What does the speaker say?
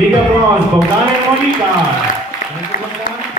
Big applause for Karen Monica.